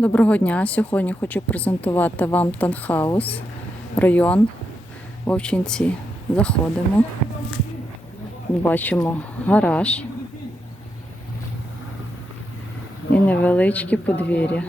Доброго дня! Сьогодні хочу презентувати вам Танхаус, район Вовчинці. Заходимо. Бачимо гараж і невеличке подвір'я.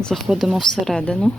Заходимо всередину.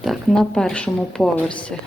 Так, на першому поверсі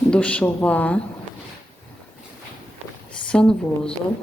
душова, санвузол.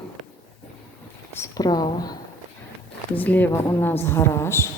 Справа. Зліва у нас гараж.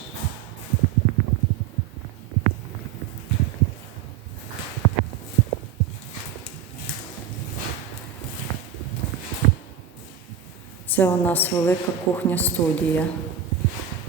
Це у нас велика кухня-студія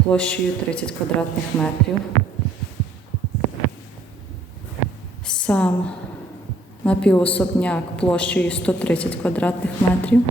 площею 30 квадратних метрів. Сам напівособняк площею 130 квадратних метрів.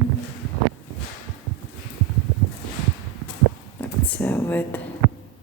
Так, це вид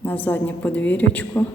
на заднє подвір'ячко.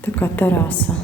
Така тераса.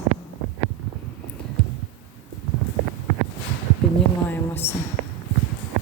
Піднімаємося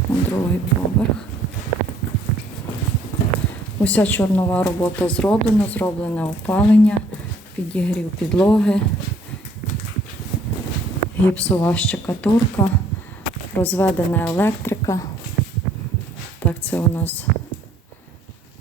на другий поверх. Уся чорнова робота зроблена, зроблене опалення, підігрів підлоги, гіпсова щекатурка, розведена електрика. Так, це у нас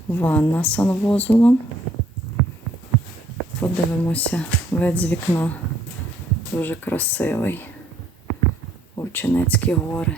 ванна з санвузолом. Подивимося, вид з вікна дуже красивий. Вовчинецькі гори.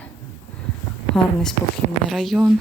Гарний спокійний район.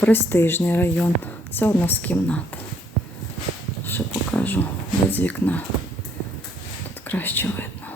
Престижний район. Це одна з кімнат. Ще покажу вид з вікна. Краще видно.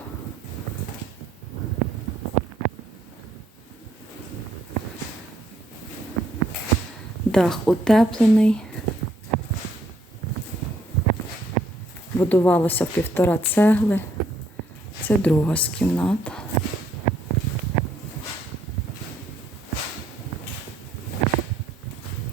Дах утеплений. Будувалося в півтора цегли. Це друга з кімнат.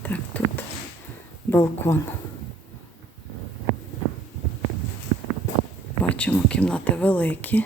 Так, тут балкон. Бачимо, кімнати великі,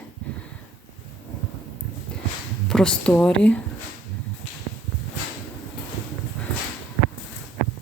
просторі.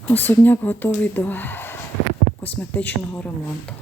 Особняк готовий до косметичного ремонту.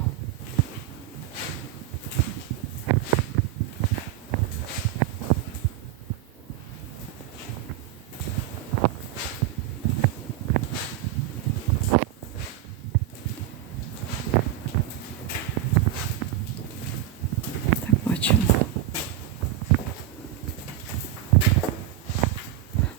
Так, бачимо.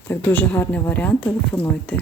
Так, дуже гарний варіант. Телефонуйте.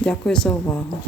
Дякую за увагу.